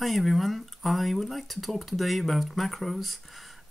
Hi everyone, I would like to talk today about macros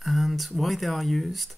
and why they are used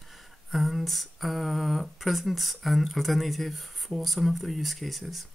and uh, present an alternative for some of the use cases.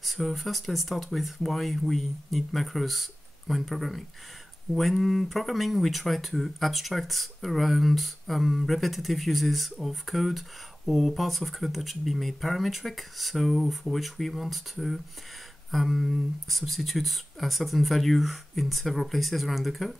So first let's start with why we need macros when programming. When programming we try to abstract around um, repetitive uses of code or parts of code that should be made parametric, so for which we want to um, substitute a certain value in several places around the code.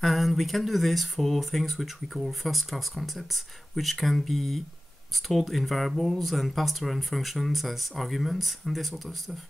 And we can do this for things which we call first class concepts, which can be stored in variables and passed around functions as arguments and this sort of stuff.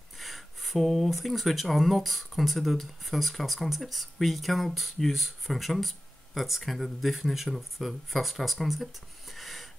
For things which are not considered first class concepts, we cannot use functions. That's kind of the definition of the first class concept.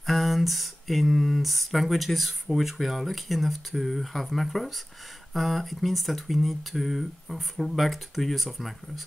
And in languages for which we are lucky enough to have macros, uh, it means that we need to uh, fall back to the use of macros.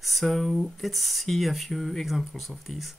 So let's see a few examples of these.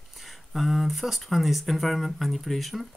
Uh, first one is environment manipulation.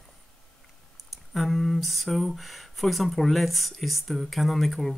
Um, so, for example, let's is the canonical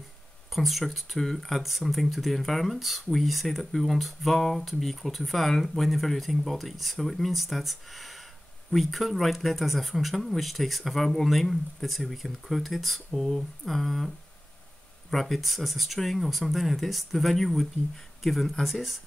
construct to add something to the environment. We say that we want var to be equal to val when evaluating body. So it means that we could write let as a function which takes a variable name, let's say we can quote it, or uh, wrap it as a string or something like this, the value would be given as is,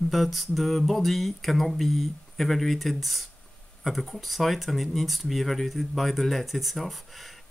but the body cannot be evaluated at the call site and it needs to be evaluated by the let itself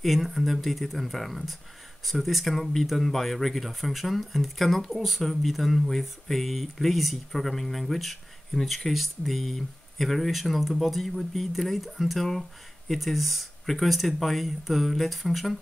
in an updated environment. So this cannot be done by a regular function and it cannot also be done with a lazy programming language, in which case the evaluation of the body would be delayed until it is requested by the let function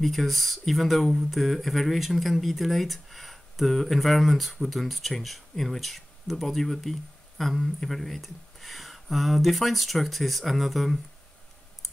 because even though the evaluation can be delayed, the environment wouldn't change in which the body would be um, evaluated. Uh, define struct is another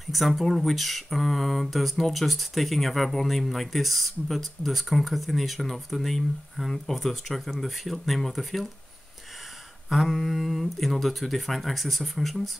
example which uh, does not just taking a variable name like this, but the concatenation of the name and of the struct and the field name of the field um, in order to define accessor functions.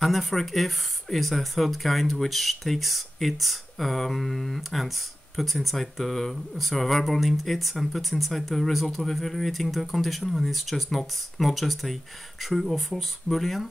Anaphoric if is a third kind which takes it um, and puts inside the so a variable named it and puts inside the result of evaluating the condition when it's just not not just a true or false boolean.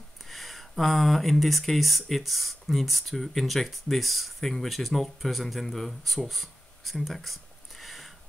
Uh, in this case, it needs to inject this thing which is not present in the source syntax.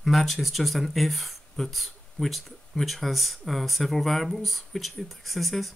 Match is just an if, but which which has uh, several variables which it accesses.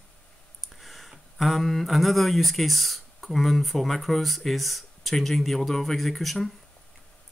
Um, another use case common for macros is changing the order of execution.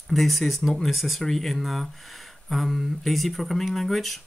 This is not necessary in a um, lazy programming language.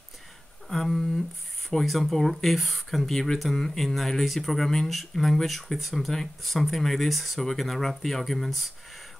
Um, for example, if can be written in a lazy programming language with something something like this. So we're going to wrap the arguments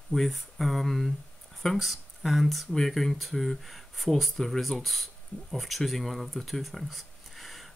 with um, thunks, and we're going to force the results of choosing one of the two things.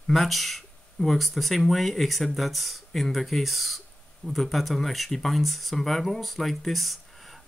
Match works the same way, except that in the case the pattern actually binds some variables like this,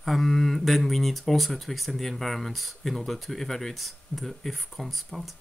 um, then we need also to extend the environment in order to evaluate the if cons part.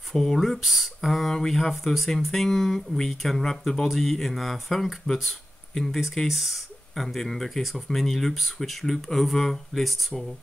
For loops, uh, we have the same thing. We can wrap the body in a thunk, but in this case, and in the case of many loops which loop over lists or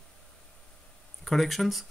collections,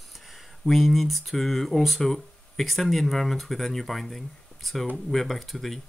we need to also extend the environment with a new binding. So we're back to the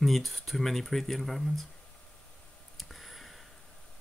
need to manipulate the environment.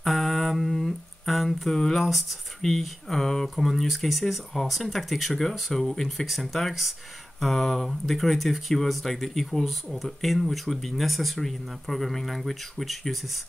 Um, and the last three uh, common use cases are syntactic sugar, so infix syntax, uh, decorative keywords like the equals or the in, which would be necessary in a programming language which uses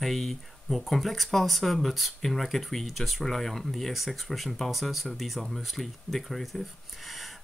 a more complex parser, but in Racket we just rely on the S expression parser, so these are mostly decorative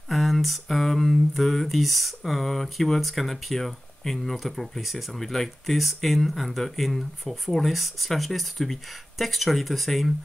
and um, the, these uh, keywords can appear in multiple places and we'd like this in and the in for for list slash list to be textually the same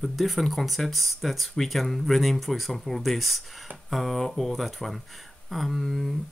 but different concepts that we can rename for example this uh, or that one. Um,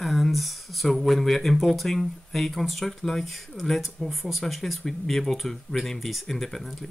and so when we're importing a construct like let or for slash list we'd be able to rename these independently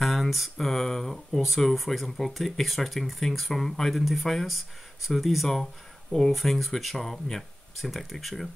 and uh, also, for example, extracting things from identifiers. So these are all things which are, yeah, syntactic sugar.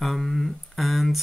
Um, and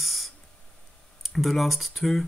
the last two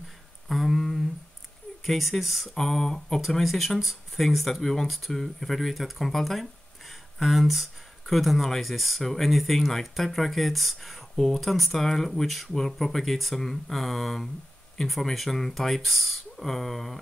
um, cases are optimizations, things that we want to evaluate at compile time. and code analysis. So anything like Typed Racket or turnstile, which will propagate some um, information types,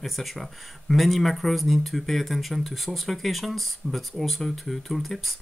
etc. Many macros need to pay attention to source locations, but also to tooltips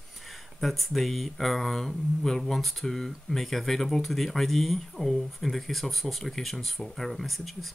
that they uh, will want to make available to the IDE, or in the case of source locations for error messages.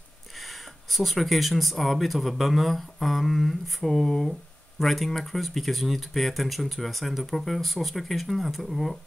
Source locations are a bit of a bummer um, for writing macros because you need to pay attention to assign the proper source location,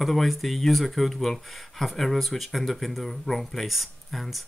otherwise the user code will have errors which end up in the wrong place, and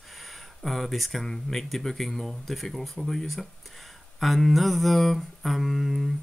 uh, this can make debugging more difficult for the user. Another um,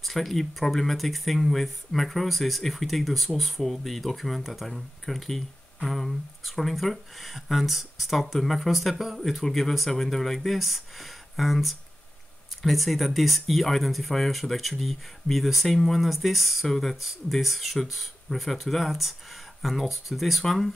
slightly problematic thing with macros is if we take the source for the document that I'm currently um, scrolling through and start the macro stepper, it will give us a window like this. And let's say that this E identifier should actually be the same one as this, so that this should refer to that and not to this one.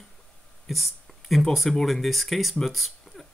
It's impossible in this case, but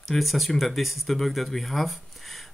let's assume that this is the bug that we have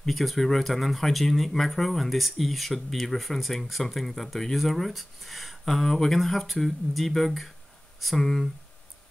because we wrote an unhygienic macro and this E should be referencing something that the user wrote. Uh, we're going to have to debug some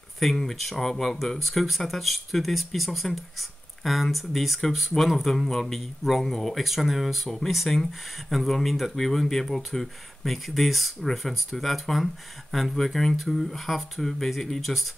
thing which are, well, the scopes attached to this piece of syntax. And these scopes, one of them will be wrong or extraneous or missing, and will mean that we won't be able to make this reference to that one. And we're going to have to basically just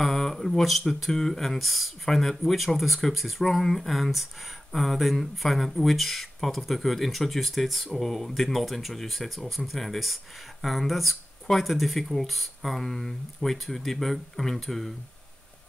uh, watch the two and find out which of the scopes is wrong and uh, then find out which part of the code introduced it or did not introduce it or something like this. And that's quite a difficult um, way to debug, I mean to,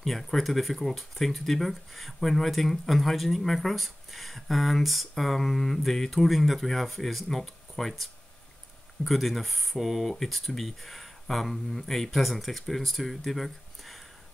yeah, quite a difficult thing to debug when writing unhygienic macros. And um, the tooling that we have is not quite good enough for it to be um, a pleasant experience to debug.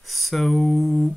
So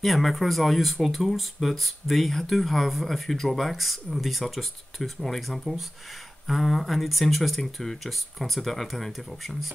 yeah, macros are useful tools, but they do have a few drawbacks. These are just two small examples. Uh, and it's interesting to just consider alternative options.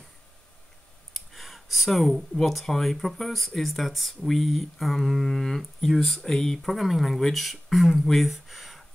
So what I propose is that we um, use a programming language with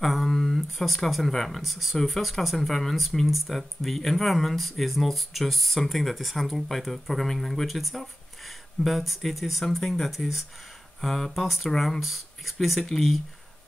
um, first-class environments. So first-class environments means that the environment is not just something that is handled by the programming language itself, but it is something that is uh, passed around explicitly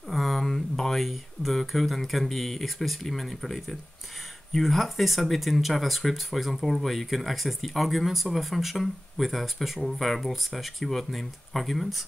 um, by the code and can be explicitly manipulated. You have this a bit in JavaScript, for example, where you can access the arguments of a function with a special variable slash keyword named arguments.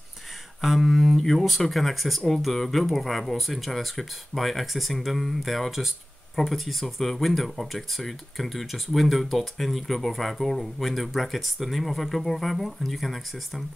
Um, you also can access all the global variables in JavaScript by accessing them. They are just properties of the window object. So you can do just window dot any global variable or window brackets the name of a global variable and you can access them.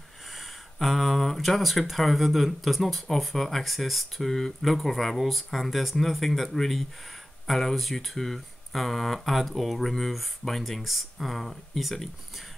Uh, JavaScript, however, do, does not offer access to local variables and there's nothing that really allows you to uh, add or remove bindings uh, easily.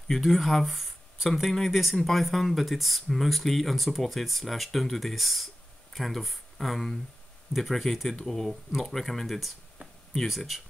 You do have something like this in Python, but it's mostly unsupported slash don't do this kind of um, deprecated or not recommended usage.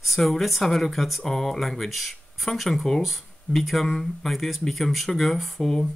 So let's have a look at our language. Function calls become like this, become sugar for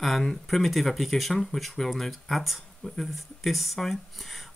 an primitive application, which we'll note at with this sign,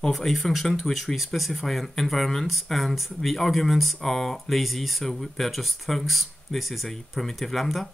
of a function to which we specify an environment and the arguments are lazy, so they're just thunks. This is a primitive lambda,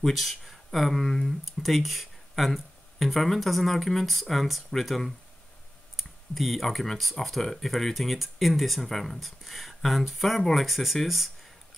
which um, take an environment as an argument and return the arguments after evaluating it in this environment. And variable accesses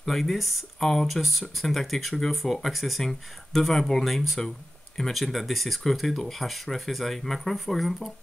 like this are just syntactic sugar for accessing the variable name. So imagine that this is quoted or hash-ref is a macro, for example.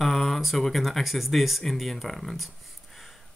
Uh, so we're going to access this in the environment.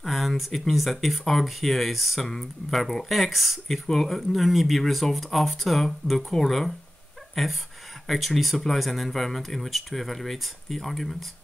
And it means that if arg here is some variable x, it will only be resolved after the caller, f, actually supplies an environment in which to evaluate the argument.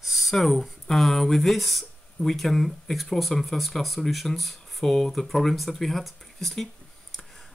So uh, with this, we can explore some first-class solutions for the problems that we had previously.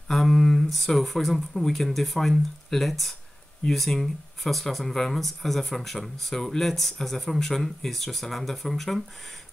Um, so for example, we can define let using first-class environments as a function. So let as a function is just a lambda function,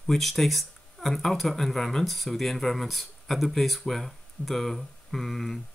which takes an outer environment, so the environment at the place where the um,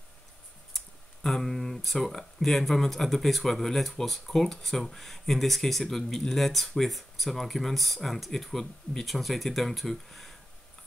um, so uh, the environment at the place where the let was called. So in this case, it would be let with some arguments, and it would be translated down to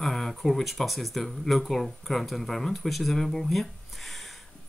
uh, call which passes the local current environment, which is available here.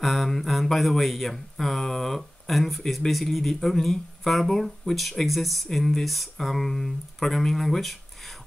Um, and by the way, yeah, uh, env is basically the only variable which exists in this um, programming language.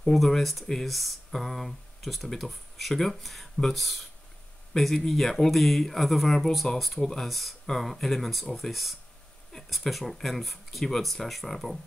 All the rest is uh, just a bit of sugar, but basically, yeah, all the other variables are stored as uh, elements of this special env keyword slash variable.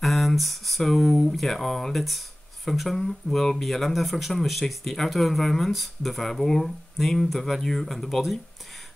And so, yeah, our let function will be a lambda function which takes the outer environment, the variable name, the value, and the body.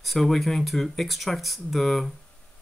So we're going to extract the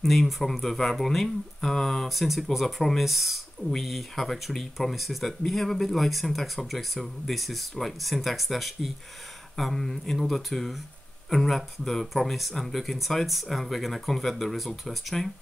name from the variable name. Uh, since it was a promise, we have actually promises that behave a bit like syntax objects. So this is like syntax dash e um, in order to unwrap the promise and look inside, and we're going to convert the result to a string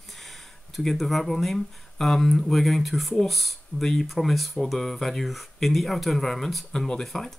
to get the variable name. Um, we're going to force the promise for the value in the outer environment unmodified,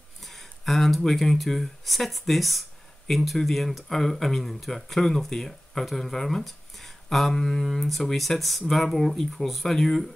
and we're going to set this into the end. Uh, I mean, into a clone of the outer environment. Um, so we set variable equals value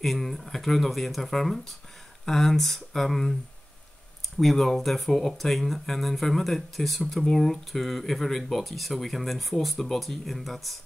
in a clone of the environment, and um, we will therefore obtain an environment that is suitable to evaluate body. So we can then force the body in that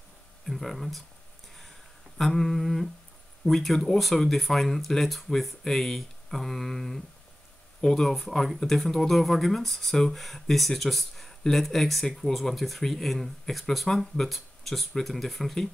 environment. Um, we could also define let with a um, order of a different order of arguments. So this is just let x equals 1, to 3 in x plus 1, but just written differently.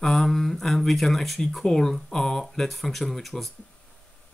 Um, and we can actually call our let function, which was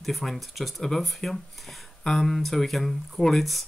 defined just above here. Um, so we can call it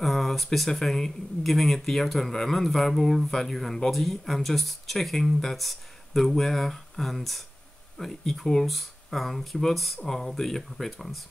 uh, specifying, giving it the outer environment, variable, value, and body, and just checking that the where and uh, equals um, keywords are the appropriate ones.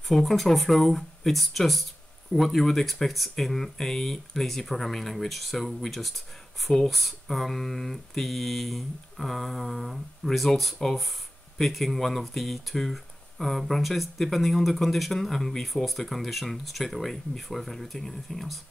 For control flow, it's just what you would expect in a lazy programming language. So we just force um, the uh, results of picking one of the two uh, branches depending on the condition, and we force the condition straight away before evaluating anything else.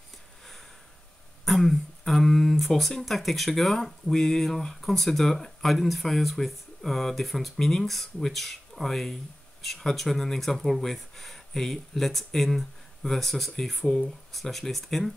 um, for syntactic sugar, we'll consider identifiers with uh, different meanings, which I had shown an example with a let in versus a for slash list in.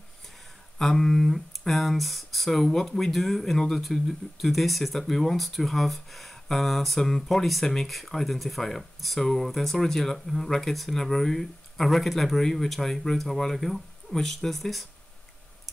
Um, and so what we do in order to do this is that we want to have uh, some polysemic identifier. So there's already a Racket library, a Racket library which I wrote a while ago, which does this.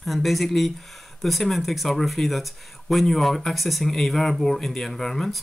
And basically, the semantics are roughly that when you are accessing a variable in the environment,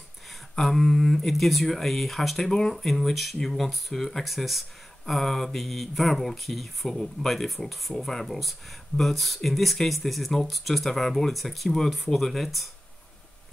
um, it gives you a hash table in which you want to access uh, the variable key for by default for variables. But in this case, this is not just a variable; it's a keyword for the let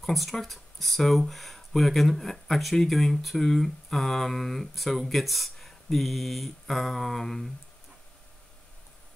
construct. So we're gonna, actually going to um, so get the um,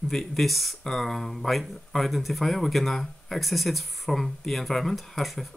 the, this uh, by identifier, we're gonna access it from the environment, hash-ref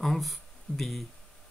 the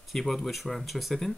keyword which we're interested in.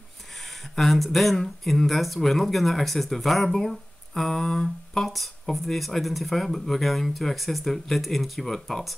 And then in that, we're not gonna access the variable uh, part of this identifier, but we're going to access the let in keyword part.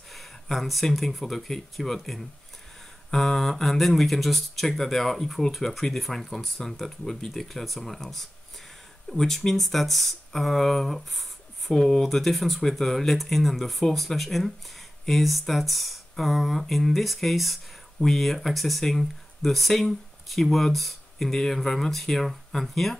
And same thing for the key keyword in. Uh, and then we can just check that they are equal to a predefined constant that would be declared somewhere else. Which means that uh, for the difference with the let in and the for slash in is that uh, in this case we are accessing the same keywords in the environment here and here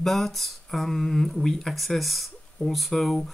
but um, we access also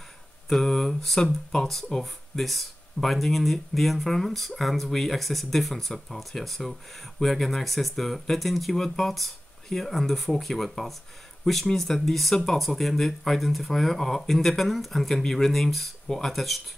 the sub parts of this binding in the, the environment and we access a different sub part here so we are going to access the let in keyword part here and the for keyword part which means that these subparts of the identifier are independent and can be renamed or attached,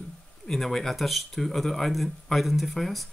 in a way, attached to other ident identifiers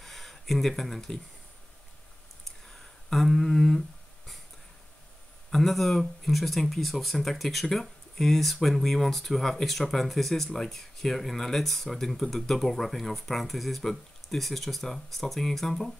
independently. Um, another interesting piece of syntactic sugar is when we want to have extra parentheses, like here in a let, so I didn't put the double wrapping of parentheses, but this is just a starting example.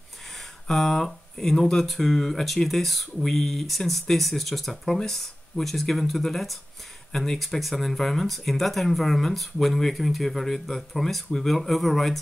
Uh, in order to achieve this, we since this is just a promise, which is given to the let and expects an environment. In that environment, when we're going to evaluate that promise, we will override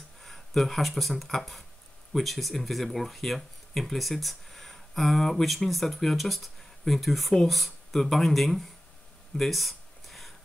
the hash percent app, which is invisible here, implicit, uh, which means that we are just going to force the binding, this,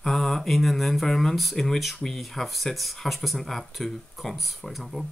uh, in an environment in which we have set hash percent app to cons, for example.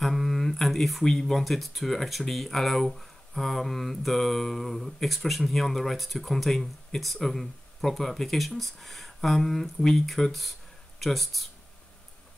Um, and if we wanted to actually allow um, the expression here on the right to contain its own proper applications, um, we could just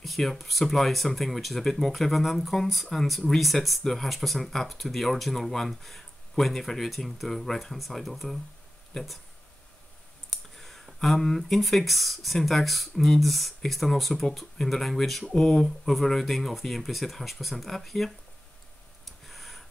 here supply something which is a bit more clever than cons and resets the hash percent app to the original one when evaluating the right hand side of the let. Um, infix syntax needs external support in the language or overloading of the implicit hash percent app here.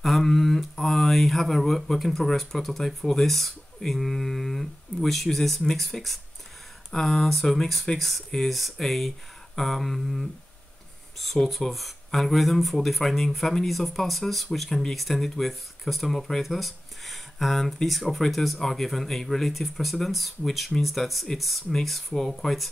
Um, I have a work in progress prototype for this in which uses mixfix. Uh, so mixfix is a um, sort of algorithm for defining families of parsers, which can be extended with custom operators. And these operators are given a relative precedence, which means that it makes for quite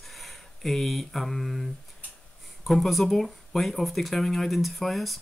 a um, composable way of declaring identifiers.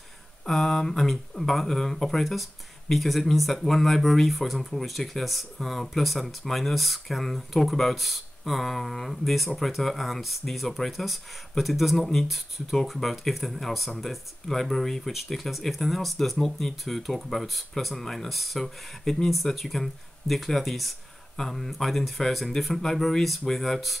Um, I mean, uh, operators, because it means that one library, for example, which declares uh, plus and minus, can talk about uh, this operator and these operators, but it does not need to talk about if then else, and that library which declares if then else does not need to talk about plus and minus. So it means that you can declare these um, identifiers in different libraries without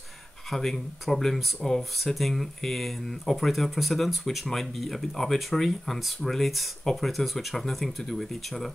having problems of setting an operator precedence which might be a bit arbitrary and relates operators which have nothing to do with each other.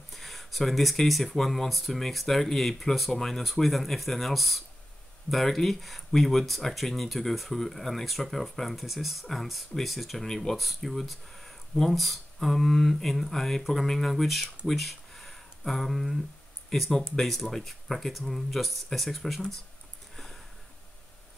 So in this case if one wants to mix directly a plus or minus with an if then else directly, we would actually need to go through an extra pair of parentheses, and this is generally what you would want um, in a programming language which um, is not based like Racket on just S expressions.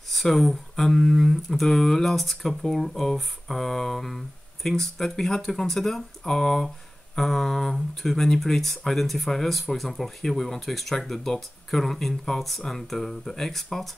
So um, the last couple of um, things that we had to consider are uh, to manipulate identifiers. For example, here we want to extract the dot colon in parts and the, the x part.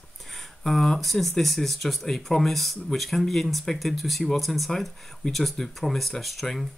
Uh, since this is just a promise which can be inspected to see what's inside, we just do promise slash string,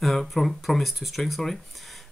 uh, prom promise to string, sorry,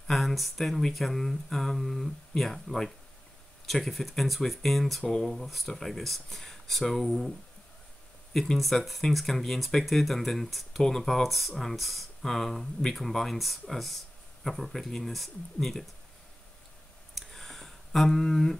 and then we can, um, yeah, like check if it ends with int or stuff like this. So it means that things can be inspected and then torn apart and uh, recombined as appropriately needed. Um,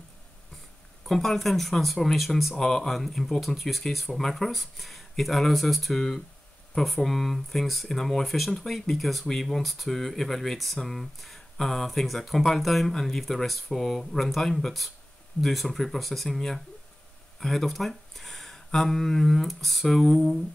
compile time transformations are an important use case for macros. It allows us to perform things in a more efficient way because we want to evaluate some uh, things at compile time and leave the rest for runtime, but do some pre-processing yeah, ahead of time. Um, so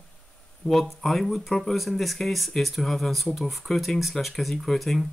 what I would propose in this case is to have a sort of quoting slash quasi-quoting,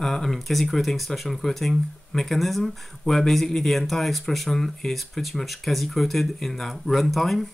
uh, I mean quasi-quoting slash unquoting mechanism, where basically the entire expression is pretty much quasi-quoted in a runtime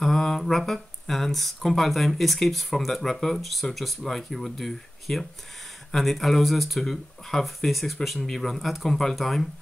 uh, wrapper, and compile time escapes from that wrapper, so just like you would do here, and it allows us to have this expression be run at compile time.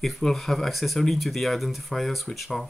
It will have access only to the identifiers which are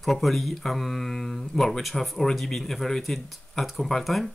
properly, um, well, which have already been evaluated at compile time.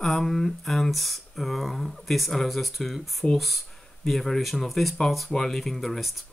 Um, and uh, this allows us to force the evaluation of this part while leaving the rest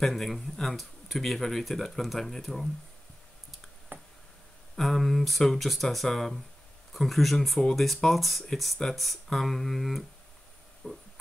pending and to be evaluated at runtime later on. Um, so just as a conclusion for this part, it's that um,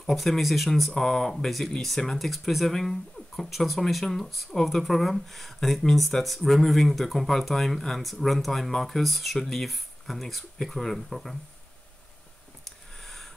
optimizations are basically semantics preserving transformations of the program, and it means that removing the compile time and runtime markers should leave an equivalent program.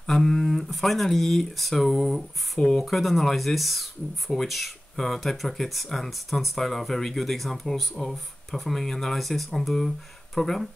Um, finally, so for code analysis, for which uh, Typed Racket and turnstile are very good examples of performing analysis on the program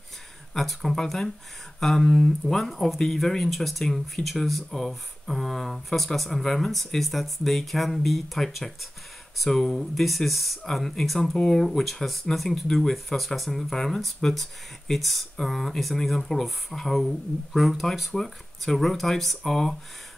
at compile time. Um, one of the very interesting features of uh, first-class environments is that they can be type checked. So this is an example which has nothing to do with first-class environments, but it's, uh, it's an example of how row types work. So row types are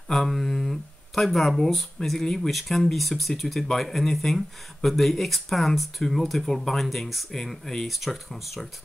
um, type variables, basically, which can be substituted by anything, but they expand to multiple bindings in a struct construct.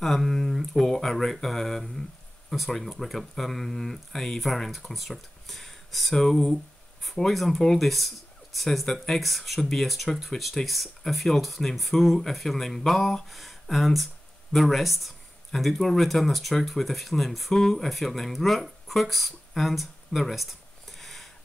Um, or a, um, oh, sorry, not record, um, a variant construct. So, for example, this says that x should be a struct which takes a field named foo, a field named bar, and the rest, and it will return a struct with a field named foo, a field named crux, and the rest.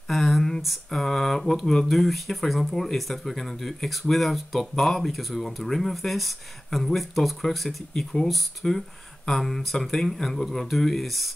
And uh, what we'll do here, for example, is that we're going to do x without dot bar because we want to remove this, and with dot crux it equals to um, something, and what we'll do is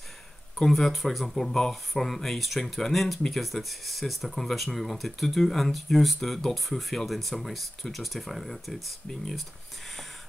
convert, for example, bar from a string to an int because that is the conversion we wanted to do, and use the dot foo field in some ways to justify that it's being used.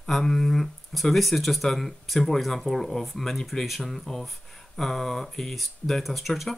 Um, so this is just a simple example of manipulation of uh, a data structure.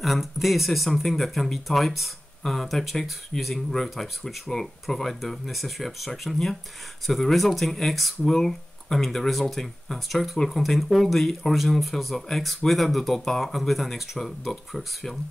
And this is something that can be typed, uh, type checked using row types, which will provide the necessary abstraction here. So the resulting X will, I mean the resulting uh, struct will contain all the original fields of X without the dot bar and with an extra dot crux field.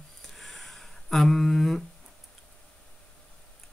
Um,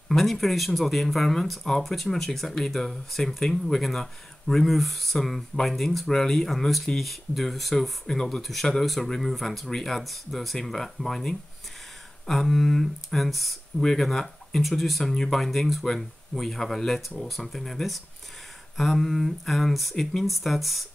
manipulations of the environment are pretty much exactly the same thing. We're gonna remove some bindings rarely and mostly do so in order to shadow, so remove and re-add the same binding. Um, and we're gonna introduce some new bindings when we have a let or something like this. Um, and it means that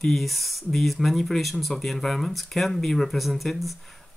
these, these manipulations of the environment can be represented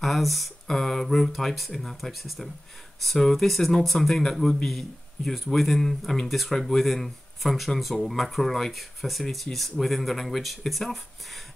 as uh, row types in a type system. So this is not something that would be used within, I mean, described within functions or macro-like facilities within the language itself.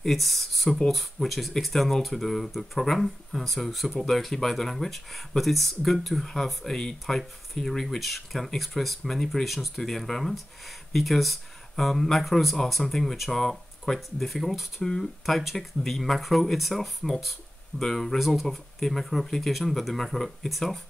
It's support which is external to the, the program, uh, so support directly by the language, but it's good to have a type theory which can express manipulations to the environment because um, macros are something which are quite difficult to type check. The macro itself, not the result of the macro application, but the macro itself.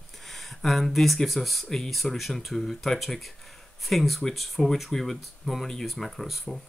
And this gives us a solution to type check things which for which we would normally use macros for.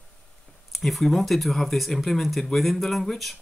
If we wanted to have this implemented within the language,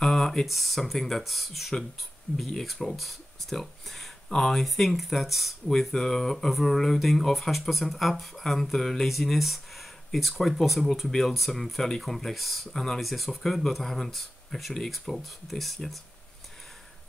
uh, it's something that should be explored still. I think that with the overloading of hash percent app and the laziness, it's quite possible to build some fairly complex analysis of code, but I haven't actually explored this yet.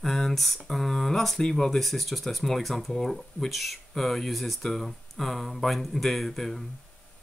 And uh, lastly, well, this is just a small example which uh, uses the uh, bind the the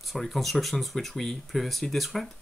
sorry constructions which we previously described,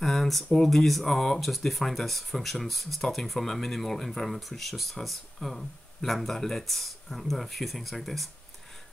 and all these are just defined as functions starting from a minimal environment which just has uh, lambda let and a few things like this.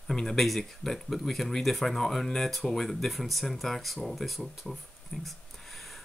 I mean a basic let, but we can redefine our own let or with a different syntax or this sort of things.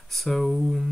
So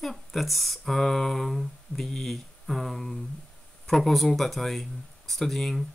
yeah, that's uh, the um, proposal that I'm studying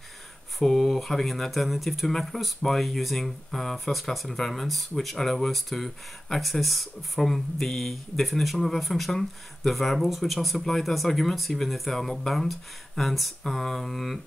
for having an alternative to macros by using uh, first-class environments which allow us to access from the definition of a function the variables which are supplied as arguments even if they are not bound and um,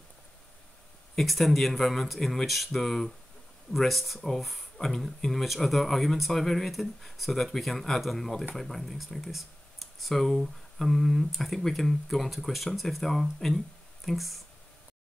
extend the environment in which the rest of I mean in which other arguments are evaluated so that we can add and modify bindings like this. So um, I think we can go on to questions if there are any. Thanks.